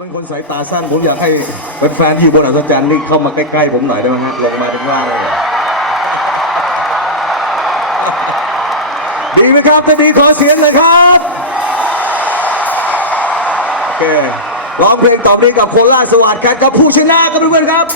เป็นคนสายตาสั้นผมอยากให้แฟนๆที่อยู่บนอัศจรรย์นี่เข้ามาใกล้ๆผมหน่อยได้ไหมฮะลงมาถึงว่าเลยดีไหมครับถ้าดีขอเสียงเลยครับโอเคร้องเพลงต่อไปกับโคล่าสวัสดิ์ครับกับผู้ชนะครับเพื่อนครับ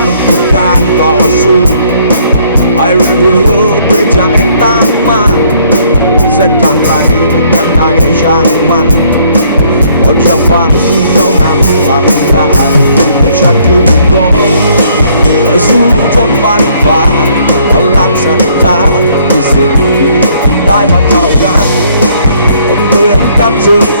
Captain.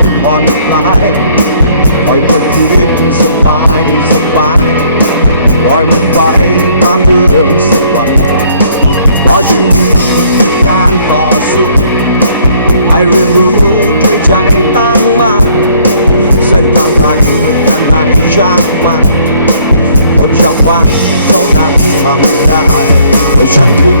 I'm a guy,